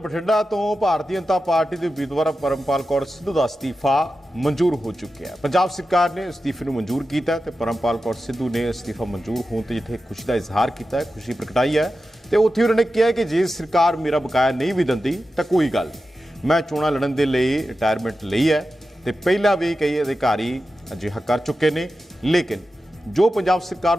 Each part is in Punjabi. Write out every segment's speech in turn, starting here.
ਬਠਿੰਡਾ ਤੋਂ ਭਾਰਤੀ ਜਨਤਾ ਪਾਰਟੀ ਦੇ ਉਮੀਦਵਾਰ ਪਰਮਪਾਲ ਕੌਰ ਸਿੱਧੂ ਦਾ ਅਸਤੀਫਾ ਮਨਜ਼ੂਰ ਹੋ ਚੁੱਕਿਆ ਹੈ। ਪੰਜਾਬ ਸਰਕਾਰ ਨੇ ਅਸਤੀਫੇ ਨੂੰ ਮਨਜ਼ੂਰ ਕੀਤਾ ਹੈ ਤੇ ਪਰਮਪਾਲ ਕੌਰ ਸਿੱਧੂ ਨੇ ਅਸਤੀਫਾ ਮਨਜ਼ੂਰ ਹੋਣ ਤੇ ਜਿੱਥੇ ਖੁਸ਼ੀ ਦਾ ਇਜ਼ਹਾਰ ਕੀਤਾ ਹੈ, ਖੁਸ਼ੀ ਪ੍ਰਗਟਾਈ ਹੈ ਤੇ ਉੱਥੇ ਉਹਨਾਂ ਨੇ ਕਿਹਾ ਕਿ ਜੇ ਸਰਕਾਰ ਮੇਰਾ ਬਕਾਇਆ ਨਹੀਂ ਵੀ ਦਿੰਦੀ ਤਾਂ ਕੋਈ ਗੱਲ ਨਹੀਂ। ਮੈਂ ਚੋਣਾਂ ਲੜਨ ਦੇ ਲਈ ਰਿਟਾਇਰਮੈਂਟ ਲਈ ਹੈ ਤੇ ਪਹਿਲਾਂ ਵੀ ਕਈ ਅਧਿਕਾਰੀ ਅਜਿਹਾ ਕਰ ਚੁੱਕੇ ਨੇ, ਲੇਕਿਨ ਜੋ ਪੰਜਾਬ ਸਰਕਾਰ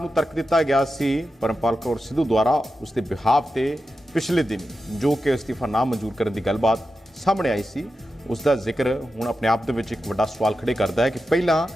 ਨੂੰ ਤਰਕ ਦਿੱਤਾ ਗਿਆ ਸੀ, ਪਰਮਪਾਲ ਕੌਰ ਸਿੱਧੂ ਦੁਆਰਾ ਉਸ ਦੇ ਬਿਹਾਫ ਤੇ ਪਿਛਲੇ ਦਿਨ ਜੋ ਕਿ ਅਸਤੀਫਾ ਨਾ ਮਨਜ਼ੂਰ ਕਰਨ ਦੀ ਗੱਲਬਾਤ ਸਾਹਮਣੇ ਆਈ ਸੀ ਉਸ ਦਾ ਜ਼ਿਕਰ ਹੁਣ ਆਪਣੇ ਆਪ ਦੇ ਵਿੱਚ ਇੱਕ ਵੱਡਾ ਸਵਾਲ ਖੜੇ ਕਰਦਾ ਹੈ ਕਿ ਪਹਿਲਾਂ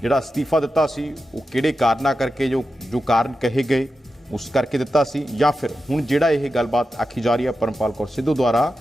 ਜਿਹੜਾ ਅਸਤੀਫਾ ਦਿੱਤਾ ਸੀ, ਉਹ ਕਿਹੜੇ ਕਾਰਨਾਂ ਕਰਕੇ ਜੋ ਜੋ ਕਾਰਨ ਕਹੇ ਗਏ, ਉਸ ਕਰਕੇ ਦਿੱਤਾ ਸੀ ਜਾਂ ਫਿਰ ਹੁਣ ਜਿਹੜਾ ਇਹ ਗੱਲਬਾਤ ਆਖੀ ਜਾ ਰਹੀ ਹੈ ਪਰਮਪਾਲ ਕੌਰ ਸਿੱਧੂ ਦੁਆਰਾ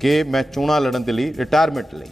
ਕਿ ਮੈਂ ਚੋਣਾਂ ਲੜਨ ਦੇ ਲਈ ਰਿਟਾਇਰਮੈਂਟ ਲਈ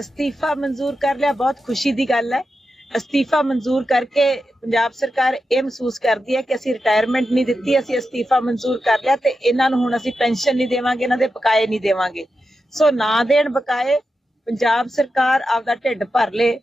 ਅਸਤੀਫਾ ਮਨਜ਼ੂਰ ਕਰ ਲਿਆ, ਬਹੁਤ ਖੁਸ਼ੀ ਦੀ ਗੱਲ ਹੈ। ਅਸਤੀਫਾ ਮਨਜ਼ੂਰ ਕਰਕੇ ਪੰਜਾਬ ਸਰਕਾਰ ਇਹ ਮਹਿਸੂਸ ਕਰਦੀ ਹੈ ਕਿ ਅਸੀਂ ਰਿਟਾਇਰਮੈਂਟ ਨਹੀਂ ਦਿੱਤੀ, ਅਸੀਂ ਅਸਤੀਫਾ ਮਨਜ਼ੂਰ ਕਰ ਲਿਆ ਤੇ ਇਹਨਾਂ ਨੂੰ ਹੁਣ ਅਸੀਂ ਪੈਨਸ਼ਨ ਨਹੀਂ ਦੇਵਾਂਗੇ, ਇਹਨਾਂ ਦੇ ਬਕਾਏ ਨਹੀਂ ਦੇਵਾਂਗੇ। ਸੋ ਨਾ ਦੇਣ ਬਕਾਏ ਪੰਜਾਬ ਸਰਕਾਰ ਆਪਦਾ ਢਿੱਡ ਭਰ ਲੇ,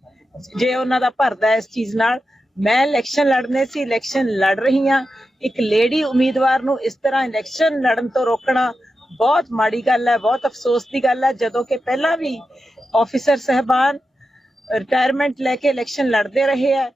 ਜੇ ਉਹਨਾਂ ਦਾ ਭਰਦਾ ਇਸ ਚੀਜ਼ ਨਾਲ। ਮੈਂ ਇਲੈਕਸ਼ਨ ਲੜਨੇ ਸੀ ਇਲੈਕਸ਼ਨ ਲੜ ਰਹੀ ਹਾਂ। ਇੱਕ ਲੇਡੀ ਉਮੀਦਵਾਰ ਨੂੰ ਇਸ ਤਰ੍ਹਾਂ ਇਲੈਕਸ਼ਨ ਲੜਨ ਤੋਂ ਰੋਕਣਾ ਬਹੁਤ ਮਾੜੀ ਗੱਲ ਹੈ, ਬਹੁਤ ਅਫਸੋਸ ਦੀ ਗੱਲ ਹੈ। ਜਦੋਂ ਕਿ ਪਹਿਲਾਂ ਵੀ ਆਫੀਸਰ ਸਹਿਬਾਨ ਰਿਟਾਇਰਮੈਂਟ ਲੈ ਕੇ ਇਲੈਕਸ਼ਨ ਲੜਦੇ ਰਹੇ ਹੈ